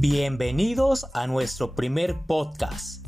Bienvenidos a nuestro primer podcast.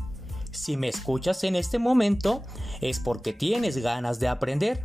Si me escuchas en este momento es porque tienes ganas de aprender.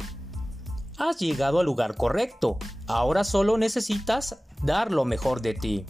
Has llegado al lugar correcto. Ahora solo necesitas dar lo mejor de ti.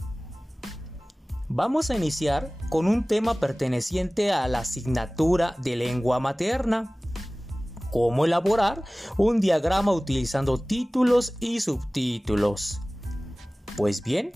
Vamos a iniciar con un tema perteneciente a la asignatura de lengua materna. Cómo elaborar un diagrama utilizando títulos y subtítulos. Pues bien,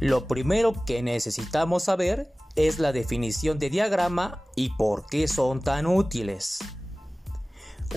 lo primero que necesitamos saber es la definición de diagrama y por qué son tan útiles.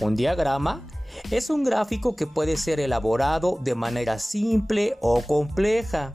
Un diagrama es un gráfico que puede ser elaborado de manera simple o compleja.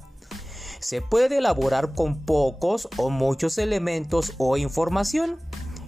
Se puede elaborar con pocos o muchos elementos o información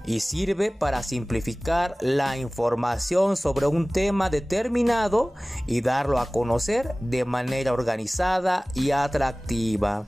y sirve para simplificar la información sobre un tema determinado y darlo a conocer de manera organizada y atractiva.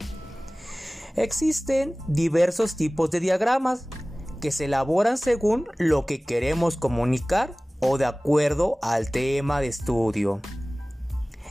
Existen diversos tipos de diagramas que se elaboran según lo que queremos comunicar o de acuerdo al tema de estudio.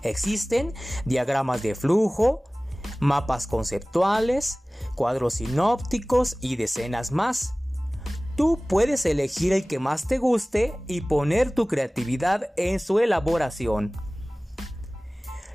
Existen diagramas de flujo, mapas conceptuales, cuadros sinópticos y decenas más Tú puedes elegir el que más te guste y poner tu creatividad en su elaboración.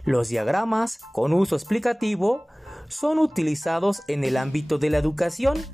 Los diagramas con uso explicativo son utilizados en el ámbito de la educación,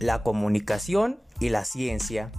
la comunicación y la ciencia.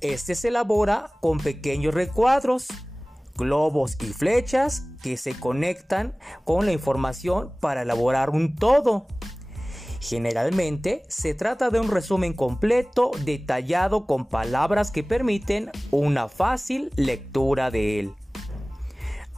Este se elabora con pequeños recuadros, globos y flechas que se conectan con la información para elaborar un todo. Generalmente se trata de un resumen completo, detallado con palabras que permiten una fácil lectura de él.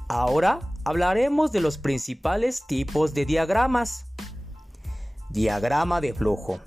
Ahora hablaremos de los principales tipos de diagramas. Diagrama de flujo.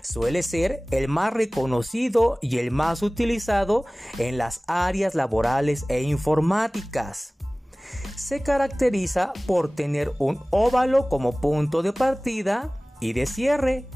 Suele ser el más reconocido y el más utilizado en las áreas laborales e informáticas se caracteriza por tener un óvalo como punto de partida y de cierre,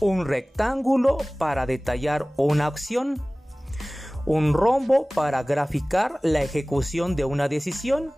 un rectángulo para detallar una acción, un rombo para graficar la ejecución de una decisión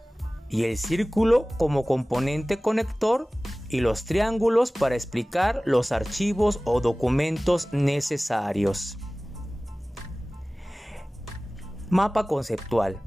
y el círculo como componente conector y los triángulos para explicar los archivos o documentos necesarios. Mapa conceptual.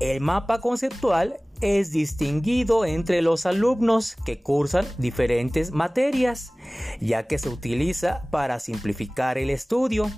El mapa conceptual es distinguido entre los alumnos que cursan diferentes materias, ya que se utiliza para simplificar el estudio.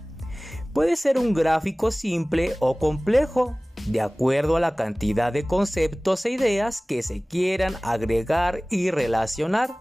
Puede ser un gráfico simple o complejo, de acuerdo a la cantidad de conceptos e ideas que se quieran agregar y relacionar.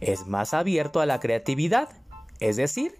Es más abierto a la creatividad, es decir,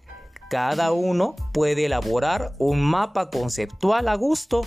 cada uno puede elaborar un mapa conceptual a gusto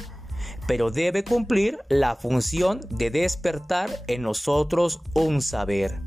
pero debe cumplir la función de despertar en nosotros un saber.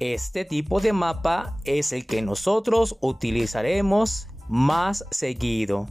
Este tipo de mapa es el que nosotros utilizaremos más seguido.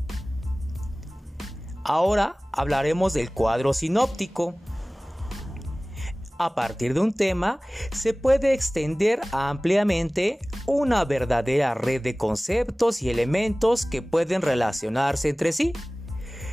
Ahora hablaremos del cuadro sinóptico. A partir de un tema se puede extender ampliamente una verdadera red de conceptos y elementos que pueden relacionarse entre sí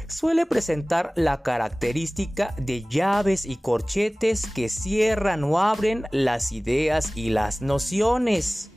suele presentar la característica de llaves y corchetes que cierran o abren las ideas y las nociones.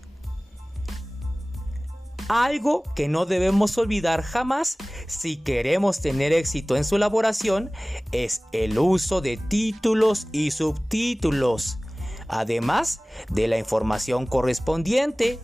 Algo que no debemos olvidar jamás si queremos tener éxito en su elaboración es el uso de títulos y subtítulos, además de la información correspondiente,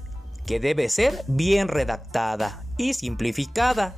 que debe ser bien redactada y simplificada.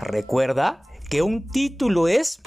Recuerda que un título es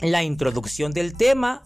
la introducción del tema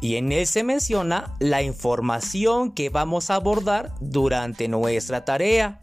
y en él se menciona la información que vamos a abordar durante nuestra tarea.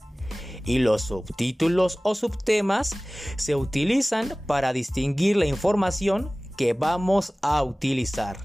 Y los subtítulos o subtemas se utilizan para distinguir la información que vamos a utilizar.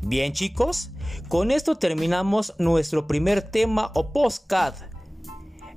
Bien chicos, con esto terminamos nuestro primer tema o postcard.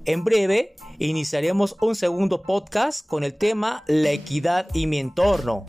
En breve iniciaremos un segundo podcast con el tema La equidad y mi entorno.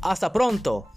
Hasta pronto.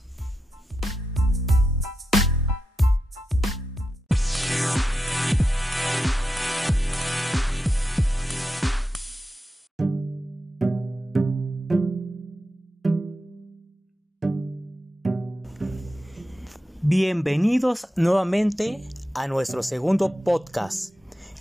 Bienvenidos nuevamente a nuestro segundo podcast.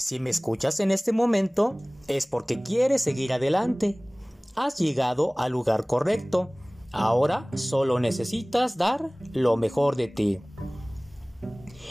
Si me escuchas en este momento es porque quieres seguir adelante. Has llegado al lugar correcto. Ahora solo necesitas dar lo mejor de ti.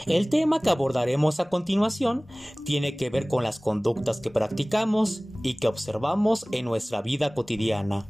El tema que abordaremos a continuación tiene que ver con las conductas que practicamos y que observamos en nuestra vida cotidiana.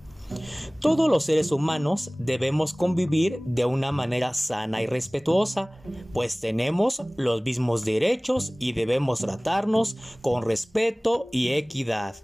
Todos los seres humanos debemos convivir de una manera sana y respetuosa, pues tenemos los mismos derechos y debemos tratarnos con respeto y equidad.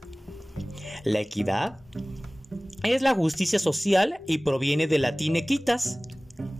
La equidad es la justicia social y proviene del latín equitas.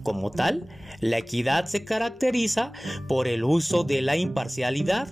Como tal, la equidad se caracteriza por el uso de la imparcialidad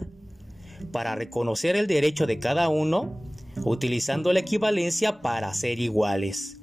para reconocer el derecho de cada uno utilizando la equivalencia para ser iguales.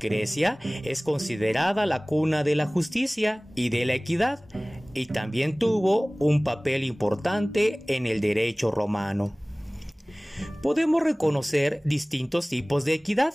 Grecia es considerada la cuna de la justicia y de la equidad y también tuvo un papel importante en el derecho romano. Podemos reconocer distintos tipos de equidad.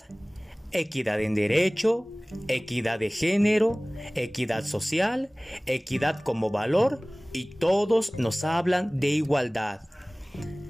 Equidad en derecho, equidad de género, equidad social, equidad como valor y todos nos hablan de igualdad.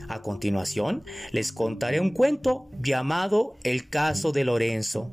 A continuación, les contaré un cuento llamado El caso de Lorenzo,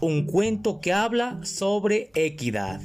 un cuento que habla sobre equidad.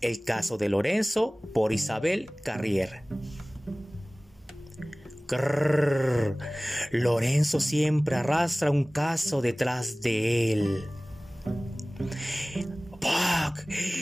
El caso de Lorenzo por Isabel Carrier. Lorenzo siempre arrastra un caso detrás de él.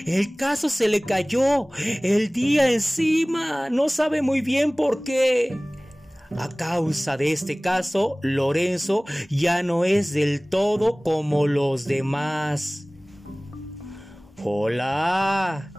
El caso se le cayó el día encima. No sabe muy bien por qué. A causa de este caso, Lorenzo ya no es del todo como los demás. Hola.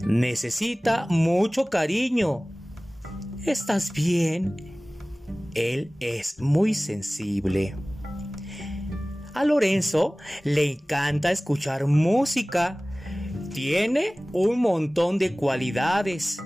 Necesita mucho cariño. ¿Estás bien? Él es muy sensible. A Lorenzo le encanta escuchar música. Tiene un montón de cualidades.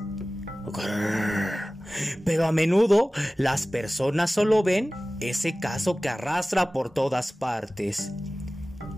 Pero a menudo las personas solo ven ese caso que arrastra por todas partes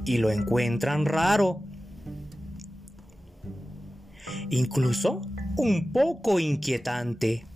y lo encuentran raro. Incluso un poco inquietante.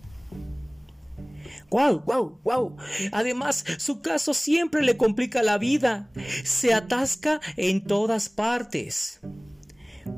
¡Wow, wow, wow! Además, su caso siempre le complica la vida. Se atasca en todas partes.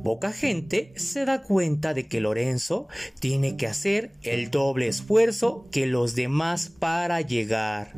Poca gente se da cuenta de que Lorenzo tiene que hacer el doble esfuerzo que los demás para llegar.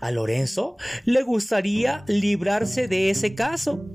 A Lorenzo le gustaría librarse de ese caso,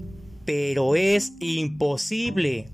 pero es imposible.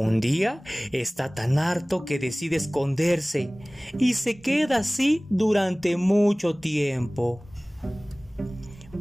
Un día está tan harto que decide esconderse y se queda así durante mucho tiempo.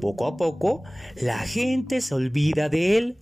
Poco a poco, la gente se olvida de él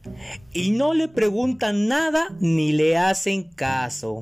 y no le preguntan nada ni le hacen caso.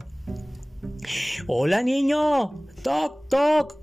Hola niño, toc, toc.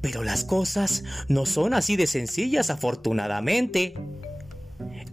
Pero las cosas no son así de sencillas afortunadamente.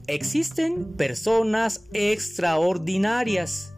Existen personas extraordinarias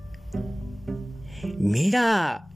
Mira,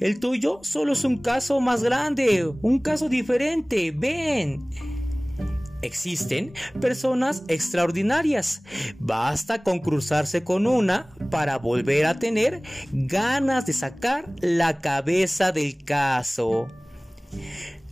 el tuyo solo es un caso más grande, un caso diferente, ven. Existen personas extraordinarias. Basta con cruzarse con una para volver a tener ganas de sacar la cabeza del caso.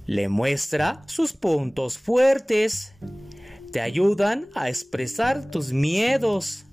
Le muestra sus puntos fuertes. Te ayudan a expresar tus miedos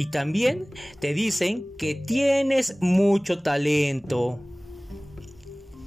y también te dicen que tienes mucho talento.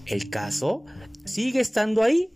El caso sigue estando ahí,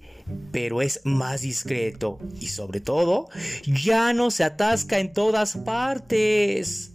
pero es más discreto y sobre todo ya no se atasca en todas partes.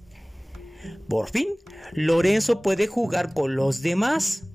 Por fin, Lorenzo puede jugar con los demás.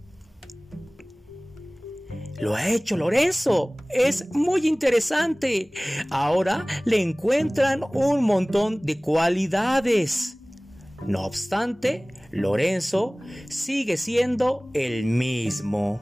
Lo ha hecho Lorenzo. Es muy interesante. Ahora le encuentran un montón de cualidades. No obstante, Lorenzo sigue siendo el mismo.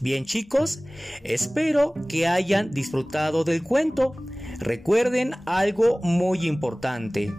Bien chicos, espero que hayan disfrutado del cuento. Recuerden algo muy importante.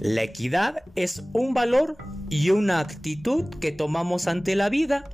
La equidad es un valor y una actitud que tomamos ante la vida.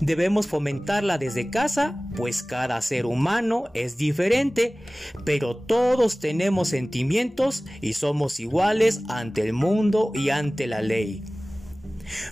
Debemos fomentarla desde casa, pues cada ser humano es diferente, pero todos tenemos sentimientos y somos iguales ante el mundo y ante la ley.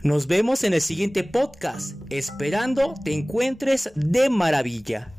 Nos vemos en el siguiente podcast, esperando te encuentres de maravilla.